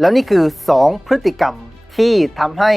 แล้วนี่คือ 2 พฤติกรรมที่ทำให้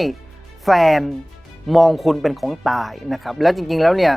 แฟนมองคุณเป็นของตายนะครับ แล้วจริงๆแล้วเนี่ย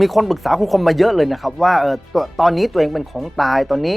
มีคนปรึกษาคุณคมมาเยอะเลยนะครับ ว่าออตอนนี้ตัวเองเป็นของตายตอนนี้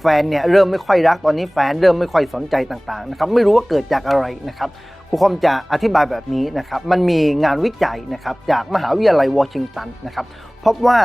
แฟนเนี่ยเริ่มไม่ค่อยรักตอนนี้แฟนเริ่มไม่ค่อยสนใจต่างๆนะครับไม่รู้ว่าเกิดจากอะไรนะครับครูคอมจะอธิบายแบบนี้นะครับมันมีงานวิจัยนะครับจากมหาวิทยาลัยวอชิงตันนะครับพบว่า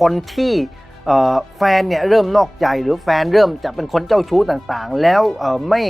คนที่ แฟนเนี่ยเริ่มนอกใจหรือแฟนเริ่มจะเป็นคนเจ้าชู้ต่างๆ แล้วไม่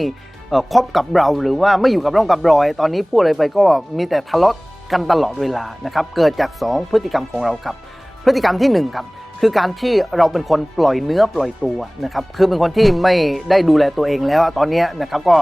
คบกับเราหรือว่าไม่อยู่กับร่องกับรอย ตอนนี้พูดอะไรไปก็มีแต่ทะเลาะกันตลอดเวลานะครับเกิดจาก 2 พฤติกรรมของเราครับ พฤติกรรมที่1ครับคือการที่เราเป็นคนปล่อยเนื้อปล่อยตัวนะครับคือเป็นคนที่ไม่ได้ดูแลตัวเองแล้วตอนนี้นะครับก็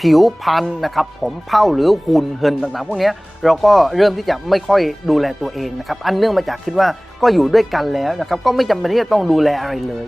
ผิวพรรณนะครับผมเผ้าหรือหุ่นเหินต่างๆ พวกนี้เราก็เริ่มที่จะไม่ค่อยดูแลตัวเองนะครับอันเนื่องมาจากคิดว่าก็อยู่ด้วยกันแล้วนะครับก็ไม่จำเป็นที่จะต้องดูแลอะไรเลย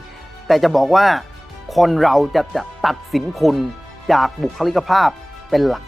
แต่จะบอกว่าคนเราจะจะตัดสินคุณจากบุคลิกภาพเป็นหลัก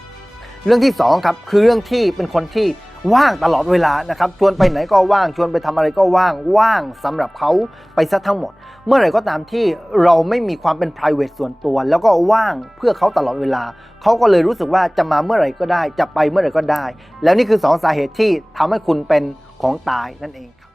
เรื่องที่สองครับคือเรื่องที่เป็นคนที่ ว่างตลอดเวลานะครับชวนไปไหนก็ว่างชวนไปทำอะไรก็ว่างว่างสำหรับเขาไปซะทั้งหมด เมื่อไหร่ก็ตามที่เราไม่มีความเป็น p r i v a t e ส่วนตัว แล้วก็ว่างเพื่อเขาตลอดเวลา เขาก็เลยรู้สึกว่าจะมาเมื่อไหร่ก็ได้ จะไปเมื่อไหร่ก็ได้ แล้วนี่คือสองสาเหตุที่ทำให้คุณเป็นของตายนั่นเองครับ